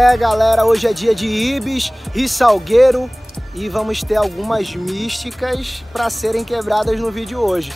É, galera, hoje é dia de Ibis e Salgueiro e vamos ter algumas místicas para serem quebradas no vídeo hoje.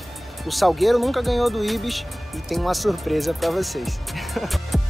O Salgueiro nunca ganhou do Ibis e tem uma surpresa para vocês.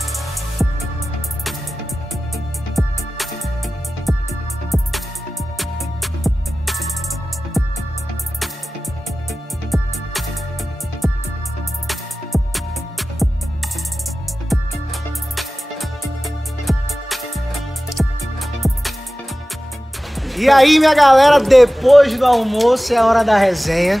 E aí, minha galera, depois do almoço é a hora da resenha.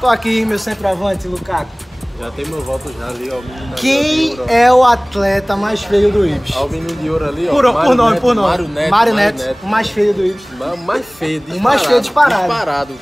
Tô aqui, meu centroavante, Lukaku. Já tem meu voto já ali, ó. Quem é o atleta mais feio do Ibis? Ó, o menino de ouro ali, ó. Por, por nome, Neto, por nome. Mário Neto. Mário Neto, o mais feio do Ibis. O mais feio, disparado. O mais feio disparado. Disparado.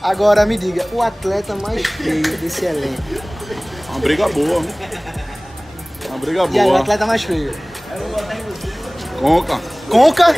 Agora me diga, o atleta mais feio desse elenco. Uma briga boa. Uma briga E aí, o boa. atleta mais feio? Conca. Conca?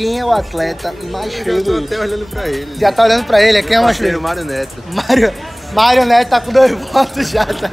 Quem é o atleta mais feio Eu tô até olhando pra ele. Já tá olhando pra ele, é quem é o mais Parceiro, feio? Mário Neto. Mário, Mário Neto tá com dois votos já, tá?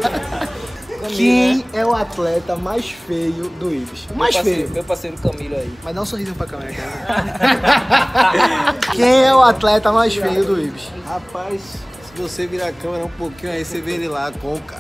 Quem é o atleta mais feio do Ibis? O mais feio. Meu parceiro Camilo aí. Mas dá um sorriso pra câmera, cara. Quem é o atleta mais feio do Ibis? Rapaz, se você virar a câmera um pouquinho aí, você vê ele lá, Conca.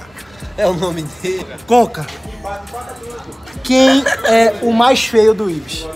É o nome dele. Conca. Quem é o mais feio do Ibis?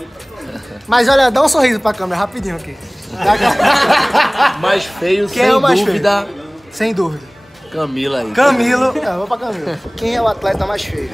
Mas olha, dá um sorriso pra câmera, rapidinho aqui. Mais feio, Quem sem é o mais dúvida, feio? Sem dúvida. Camila aí. Camilo. Não, vou pra Camilo. Quem é o atleta mais feio?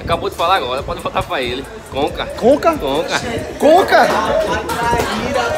Acabou de falar agora, pode votar pra ele. Conca. Conca? Conca. Conca?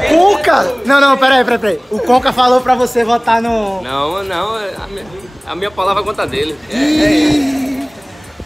Conca? Não, não, peraí, peraí, peraí. O Conca falou pra você votar no. Não, não, a minha, a minha palavra conta dele.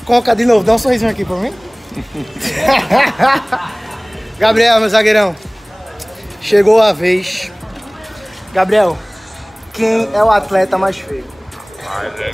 Conca de novo, dá um sorrisinho aqui pra mim. Gabriel, meu zagueirão. Chegou a vez. Gabriel, quem é o atleta mais feio?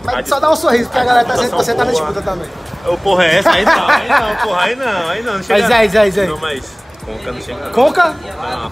Mas só dá um sorriso, porque a galera tá dizendo que você tá na disputa também. Ô, porra, é essa? Aí não, aí não, porra, aí não, aí não. não chega... Mas Zé, Zé, Zé. Não, mas Conca não chega. Conca?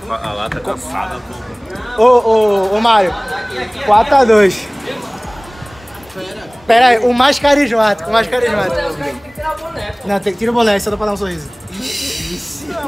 não. A, lata é cansada, pô. Ô, ô, ô, Mário. 4x2. Pera aí, o mais carismático, o mais carismático. Não, tem que tirar o boné, só dá pra dar um sorriso.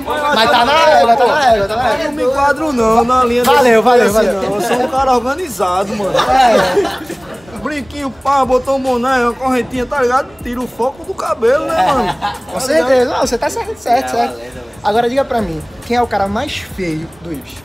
Mas tá na régua, tá na régua, tá na Não régua. me enquadro não na linha Valeu, valeu, valeu. não. Eu sou um cara organizado, mano. Brinquinho, pá, botou um boné, uma correntinha, tá ligado? Tira o foco do cabelo, né, mano? Com certeza, não, você tá certo, certo, certo. Agora diga pra mim, quem é o cara mais feio do Ibis?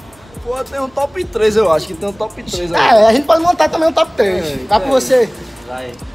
Pô, tem um top 3, eu acho que tem um top 3 aí. É, a gente pode montar também um top 3. Vai por você.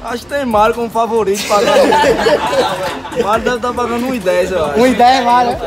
Acho que tem Mário como favorito pagando. Mário deve estar pagando 1,10, eu acho. 1 e 10, Mário.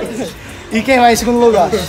E quem vai em segundo lugar?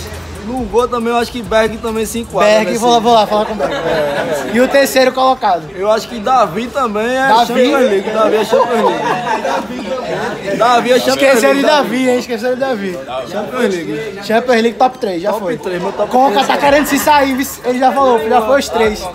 No gol também eu acho que Berg também se enquadra. Berg, nesse- vou lá, vou lá falar com o Berg. E o terceiro colocado? Eu acho que Davi também é Davi? Champions League. Davi é Champions League. Davi é Champions Esqueceu de League. Davi, hein? Esqueceu de Davi. Champions League. Champions League top 3, já Top foi. 3, meu top Conca 3. tá querendo se sair, ele já falou, já foi os três.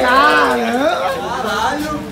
Caramba!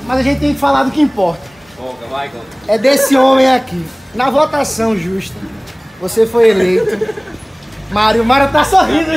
Mas a gente tem que falar do que importa. É desse homem aqui. Na votação justa, você foi eleito. Mário, Mário tá sorrindo.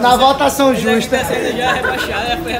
Na votação justa,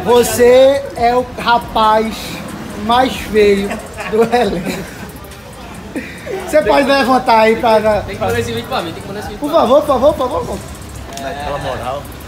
você é o rapaz mais feio do elenco. Você pode levantar aí pra. Tem que mandar esse vídeo pra mim, tem que mandar esse vídeo Por favor, por favor, por favor. pô.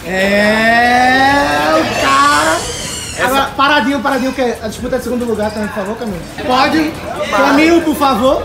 É, o cara. Agora, paradinho, paradinho, que a disputa é de segundo lugar também, por favor, Camilo. Pode. Camilo, por favor.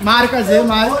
Mário, quer dizer, Mário.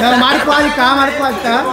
Não, Mário pode cá, Mário pode cá.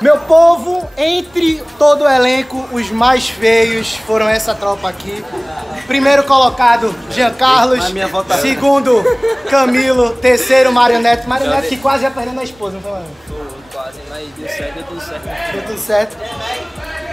Meu povo, entre todo o elenco, os mais feios foram essa tropa aqui. Primeiro colocado, Jean Carlos. Segundo, Camilo. Terceiro, Mário Neto. Mário Neto que quase ia perdendo a esposa, não foi, Mário? Quase, mas deu certo, deu tudo certo. Deu tudo certo.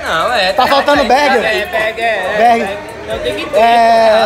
Não, é. Tá faltando Berger? É, Berger, é. Berg. Eu tenho que ter. É.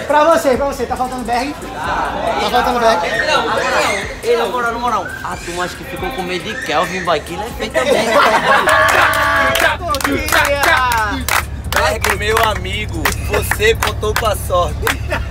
Pra você, pra você, tá faltando Berg? Tá faltando Berg? Ei, na moral, na moral, a turma acho que ficou com medo de Kelvin, vai, que ele é feito também. Berg, meu amigo, você contou com a sorte.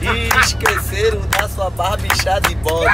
E esqueceram da sua barbichada de bode.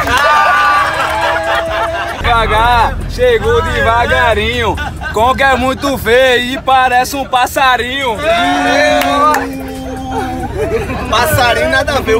Devagar, chegou devagarinho. Conga é muito feio e parece um passarinho. Passarinho nada a ver.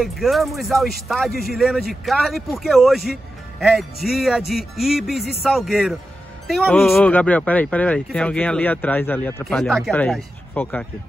Chegamos ao estádio Gileno de Carne porque hoje é dia de Ibis e Salgueiro. Tem uma Ô, ô, Gabriel, peraí, peraí, peraí. Que Tem alguém ali foi? atrás, ali atrapalhando. aqui peraí, atrás? deixa eu focar aqui.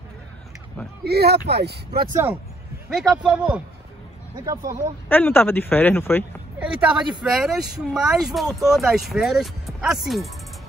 Ih, rapaz, produção, vem cá por favor. Vem cá por favor. Ele não tava de férias, não foi? Ele tava de férias, mas voltou das férias. Assim,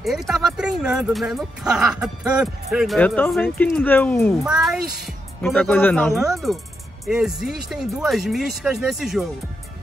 ele tava treinando, né? Não tá tanto treinando. Eu tô assim. vendo que não deu. Mas, como Muita eu tava coisa não, falando, existem duas místicas nesse jogo.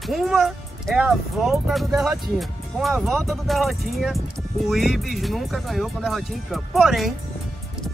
Uma é a volta do Derrotinha. Com a volta do Derrotinha, o Ibis nunca ganhou com Derrotinha em campo. Porém,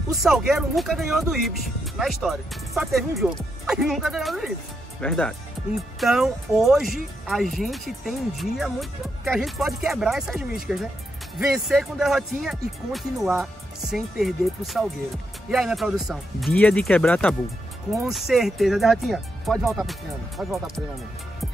o Salgueiro nunca ganhou do Ibis na história. Só teve um jogo, mas nunca ganhou do Ibis. Verdade. Então, hoje a gente tem um dia muito que a gente pode quebrar essas místicas, né? Vencer com derrotinha e continuar sem perder pro Salgueiro. E aí, minha produção? Dia de quebrar tabu. Com certeza, derrotinha. Pode voltar pro treinamento. Pode voltar pro treinamento.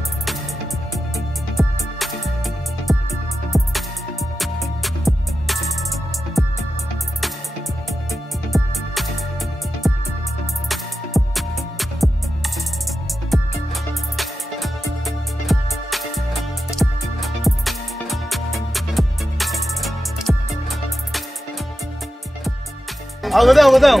Algodão, algodão.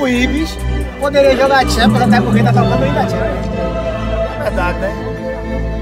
O Ibis poderia jogar Champions, até porque tá faltando ainda Champions. É verdade, né?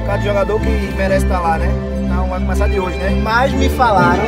Cada jogador que merece estar lá, né? Então vai começar de hoje, né? Mas me falaram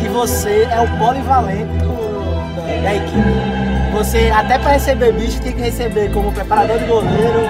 que você é o polivalente do- da, equipe. Você, até para receber bicho, tem que receber como preparador de goleiro.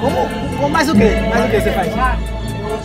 Como, como mais o quê? Mais o que você faz?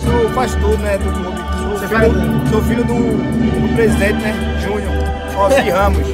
Eu faço tudo, né? Do clube. Sou filho, sou filho do, do presidente, né? Júnior. Ossi Ramos.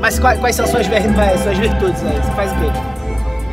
Mas quais, quais são suas, suas virtudes aí? Você faz o quê?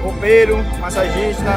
Roupeiro, massagista,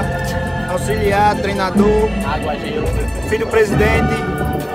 auxiliar, treinador, Água, gelo. filho do presidente,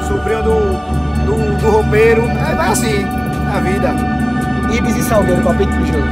sobrinho do, do, do roupeiro. É, vai assim, na vida. Ibis e Salgueiro, palpite pro jogo.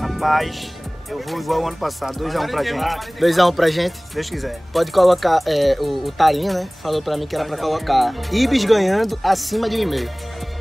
Rapaz, eu vou igual o ano passado, 2x1 pra gente, 2x1 pra gente. se Deus quiser. Pode colocar, é, o, o Tarinho, né? Falou pra mim que era pra colocar Ibis ganhando acima de 1,5.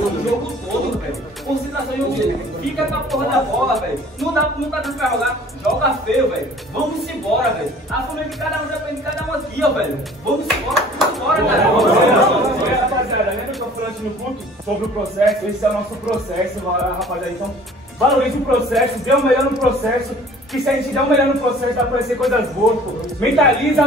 O jogo todo, velho. Concentração o jogo todo. Fica com a porra da bola, velho. Não dá, não tá dando pra jogar. Joga feio, velho. Vamos embora, velho. A família de cada um depende de cada um aqui, ó, velho. Vamos embora, vamos embora, cara. É, rapaziada, lembra que eu falei no culto sobre o processo? Esse é o nosso processo, rapaziada. Então, valorize o processo, dê o melhor no processo. Que se a gente der o melhor no processo, vai aparecer coisas boas, pô. Mentaliza a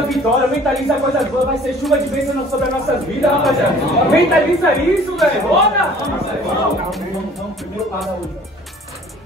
vitória, mentaliza coisas boas, vai ser chuva de bênção sobre as nossas vidas, rapaziada. Mentaliza isso, velho. Vamos, vamos. Primeiro passo hoje.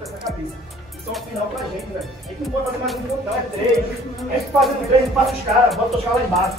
Essa cabeça. Isso é uma final pra gente, velho. A gente não pode fazer mais um ponto, não, é três. A gente fazendo três, passa os caras, bota os caras lá embaixo.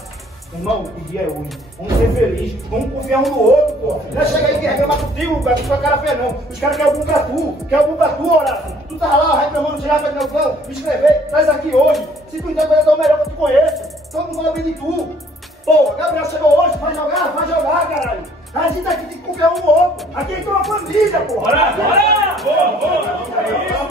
Irmão, o dia é hoje. Vamos ser felizes. Vamos confiar um no outro, pô. Não é chegar aí e reclamar contigo, cara, com tua cara feia, não. Os caras querem pra tu. Quer algum pra tu, Horácio. Tu tá lá reclamando, tirar pra não, me escrever. Traz aqui hoje. Se tu entende, vai dar o melhor que tu conheça. Todo mundo bem de tu. Pô, Gabriel chegou hoje, vai jogar, vai jogar, caralho. A gente aqui tem que confiar um no outro. Aqui é uma família, pô. Bora, bora! Boa, boa!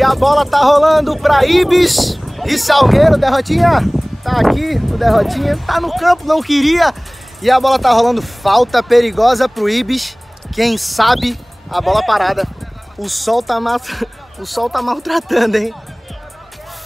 E a bola tá rolando pra Ibis e Salgueiro, derrotinha. Tá aqui, o derrotinha. Tá no campo, não queria. E a bola tá rolando, falta perigosa pro Ibis. Quem sabe a bola parada. O sol tá, mal... o sol tá maltratando, hein?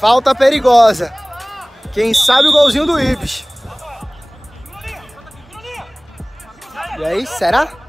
Falta perigosa. Quem sabe o golzinho do Ibis. E aí, será?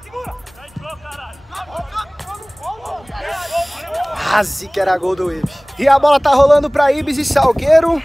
Quase que era gol do Ibis. E a bola tá rolando pra Ibis e Salgueiro.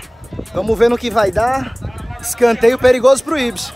Vamos ver no que vai dar. Escanteio perigoso pro Ibis.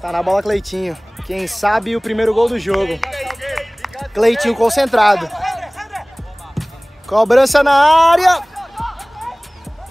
Tá na bola Cleitinho. Quem sabe o primeiro gol do jogo. Cleitinho concentrado. Cobrança na área.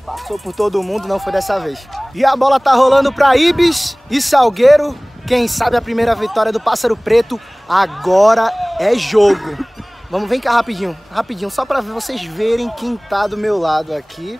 Passou por todo mundo, não foi dessa vez. E a bola tá rolando pra Ibis e Salgueiro. Quem sabe a primeira vitória do Pássaro Preto. Agora é jogo. Vamos, vem cá rapidinho, rapidinho, só pra vocês verem quem tá do meu lado aqui.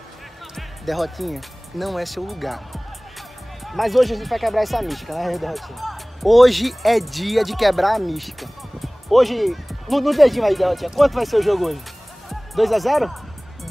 Derrotinha, não é seu lugar. Mas hoje a gente vai quebrar essa mística, né, Derrotinha? Hoje é dia de quebrar a mística. Hoje, no, no dedinho aí, Derrotinha, quanto vai ser o jogo hoje? 2 a 0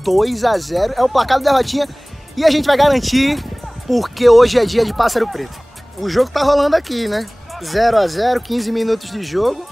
2 a 0 é o placar do Derrotinha. E a gente vai garantir, porque hoje é dia de Pássaro Preto. O jogo tá rolando aqui, né? 0 a 0 15 minutos de jogo.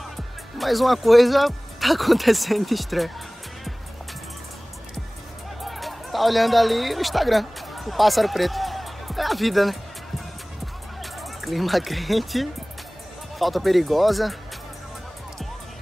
Mas uma coisa tá acontecendo de estranho. Tá olhando ali o Instagram, o pássaro preto. É a vida, né? Clima quente, falta perigosa.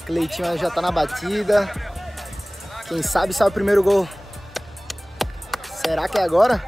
Cleitinho já tá na batida. Quem sabe sai o primeiro gol. Será que é agora?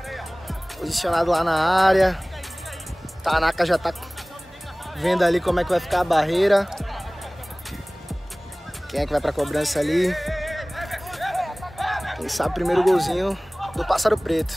Posicionado lá na área. Tanaka já tá vendo ali como é que vai ficar a barreira. Quem é que vai pra cobrança ali? Quem sabe o primeiro golzinho do Pássaro Preto.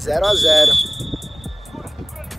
0 a 0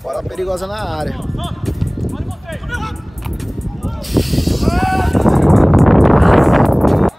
Bola perigosa na área.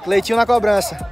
Cleitinho na cobrança.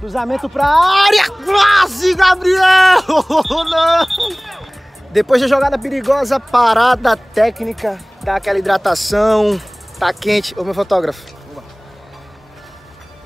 Cruzamento pra área. Quase, Gabriel! Não! Depois da jogada perigosa, parada técnica, dá aquela hidratação, Tá quente. Ô, meu fotógrafo.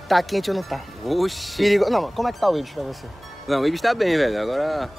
Tá quente ou não tá? Oxi. Perigo... Não, como é que tá o Ibis pra você? Não, o Ibis tá bem, velho. Agora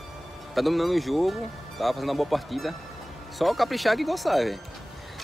tá dominando o jogo, tá fazendo uma boa partida. Só caprichar que gostar, velho.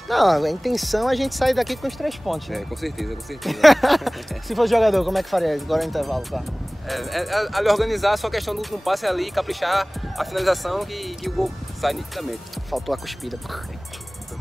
Não, a intenção é a gente sair daqui com os três pontos. Né? É, com certeza, com certeza. Se fosse jogador, como é que faria agora no intervalo, tá? É, é, ali organizar, só questão do um passe ali, caprichar a finalização que, que o gol sai nitidamente. Faltou a cuspida.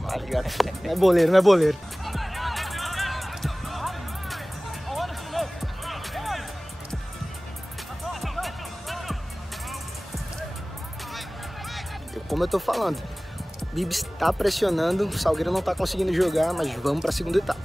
Tá ligado? Não é boleiro, não é boleiro. Como eu tô falando, Bibs tá pressionando, o Salgueiro não tá conseguindo jogar, mas vamos pra segunda etapa.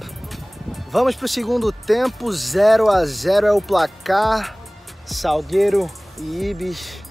Vamos pro segundo tempo, 0 a 0 é o placar. Salgueiro e Ibis.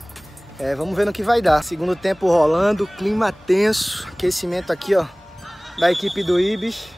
É, vamos ver no que vai dar. Segundo tempo rolando, clima tenso, aquecimento aqui, ó, da equipe do Ibis.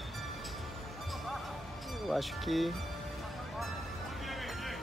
Eu acho que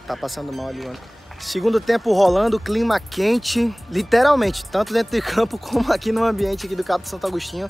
tá passando mal ali, mano. Segundo tempo rolando, clima quente, literalmente, tanto dentro de campo como aqui no ambiente aqui do Cabo de Santo Agostinho.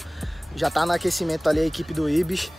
Já tá no aquecimento ali a equipe do Ibis.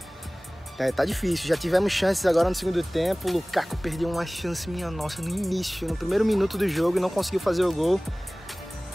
É, tá difícil, já tivemos chances agora no segundo tempo. O Lukaku perdeu uma chance minha nossa no início, no primeiro minuto do jogo e não conseguiu fazer o gol.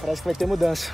Parece que vai ter mudança.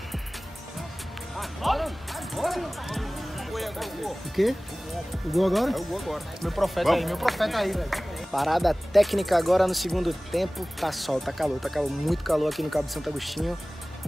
O quê? O gol agora? É o gol agora. Meu profeta aí, meu profeta aí, velho. Parada técnica agora no segundo tempo. Tá sol, tá calor, tá calor, muito calor aqui no Cabo de Santo Agostinho.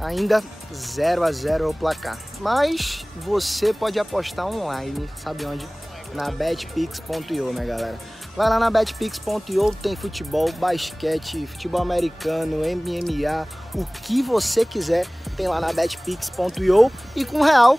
Ainda 0 a 0 é o placar. Mas você pode apostar online, sabe onde? Na betpix.io, né, galera? Vai lá na betpix.io, tem futebol, basquete, futebol americano, MMA, o que você quiser, tem lá na betpix.io e com real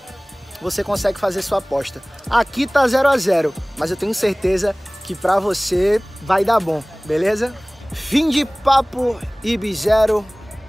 você consegue fazer sua aposta. Aqui tá 0 a 0, mas eu tenho certeza que pra você vai dar bom, beleza? Fim de papo, Ibis 0,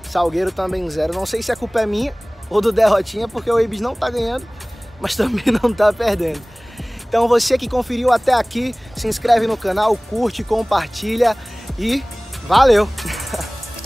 Salgueiro também 0. Não sei se a culpa é minha ou do Derrotinha, porque o Ibis não tá ganhando, mas também não tá perdendo. Então você que conferiu até aqui, se inscreve no canal, curte, compartilha e valeu!